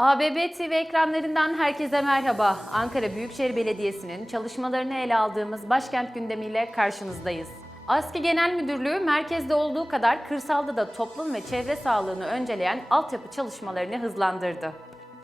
ABB TV ekranlarından herkese merhaba. Ankara Büyükşehir Belediyesi'nin çalışmalarını ele aldığımız başkent gündemiyle karşınızdayız. ASKİ Genel Müdürlüğü merkezde olduğu kadar kırsalda da toplum ve çevre sağlığını önceleyen altyapı çalışmalarını hızlandırdı.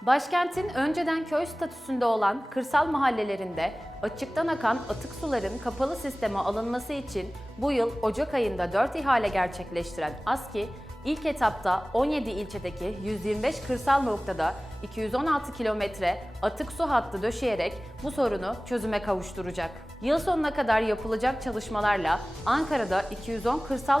Başkentin önceden köy statüsünde olan kırsal mahallelerinde açıktan akan atık suların kapalı sisteme alınması için bu yıl Ocak ayında 4 ihale gerçekleştiren ASKİ, ilk etapta 17 ilçedeki 125 kırsal noktada 216 kilometre atık su hattı döşeyerek bu sorunu çözüme kavuşturacak. Yıl sonuna kadar yapılacak çalışmalarla Ankara'da 210 kırsal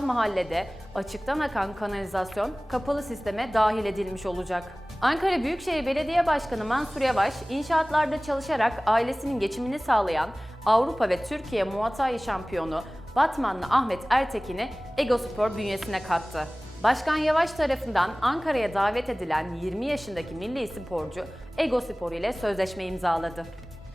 mahallede açıktan akan kanalizasyon kapalı sisteme dahil edilmiş olacak. Ankara Büyükşehir Belediye Başkanı Mansur Yavaş, inşaatlarda çalışarak ailesinin geçimini sağlayan Avrupa ve Türkiye Muay şampiyonu Batmanlı Ahmet Ertekin'i Egospor bünyesine kattı. Başkan Yavaş tarafından Ankara'ya davet edilen 20 yaşındaki milli sporcu Egospor ile sözleşme imzaladı.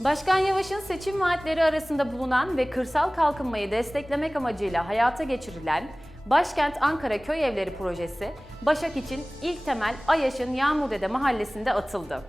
Başkan Yavaş'ın seçim vaatleri arasında bulunan ve kırsal kalkınmayı desteklemek amacıyla hayata geçirilen Başkent Ankara Köy Evleri projesi, Başak için ilk temel Ayaş'ın Yağmurdede mahallesinde atıldı.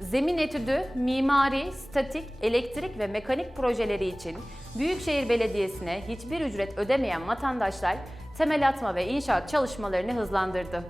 Zemin etüdü, mimari, statik, elektrik ve mekanik projeleri için Büyükşehir Belediyesi'ne hiçbir ücret ödemeyen vatandaşlar temel atma ve inşaat çalışmalarını hızlandırdı.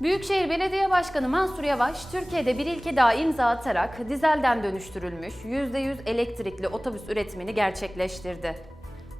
Büyükşehir Belediye Başkanı Mansur Yavaş, Türkiye'de bir ilke daha imza atarak dizelden dönüştürülmüş %100 elektrikli otobüs üretimini gerçekleştirdi.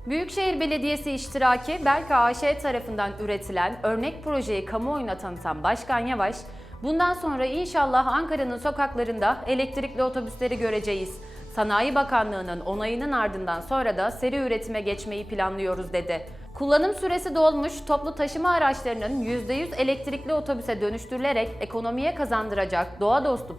Büyükşehir Belediyesi iştiraki Belka AŞ tarafından üretilen örnek projeyi kamuoyuna tanıtan Başkan Yavaş, bundan sonra inşallah Ankara'nın sokaklarında elektrikli otobüsleri göreceğiz. Sanayi Bakanlığı'nın onayının ardından sonra da seri üretime geçmeyi planlıyoruz dedi. Kullanım süresi dolmuş toplu taşıma araçlarının %100 elektrikli otobüse dönüştürülerek ekonomiye kazandıracak doğa dostu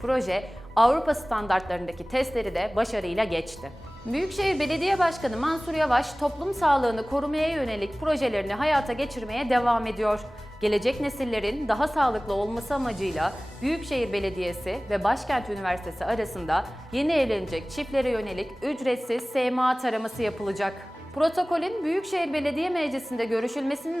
proje Avrupa standartlarındaki testleri de başarıyla geçti. Büyükşehir Belediye Başkanı Mansur Yavaş toplum sağlığını korumaya yönelik projelerini hayata geçirmeye devam ediyor. Gelecek nesillerin daha sağlıklı olması amacıyla Büyükşehir Belediyesi ve Başkent Üniversitesi arasında yeni evlenecek çiftlere yönelik ücretsiz SMA taraması yapılacak. Protokolün Büyükşehir Belediye Meclisi'nde görüşülmesinin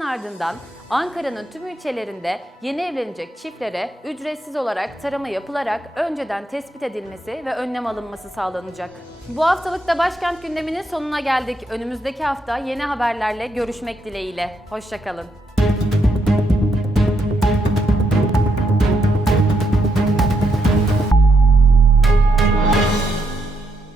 ardından Ankara'nın tüm ilçelerinde yeni evlenecek çiftlere ücretsiz olarak tarama yapılarak önceden tespit edilmesi ve önlem alınması sağlanacak. Bu haftalıkta başkent gündeminin sonuna geldik. Önümüzdeki hafta yeni haberlerle görüşmek dileğiyle. Hoşçakalın.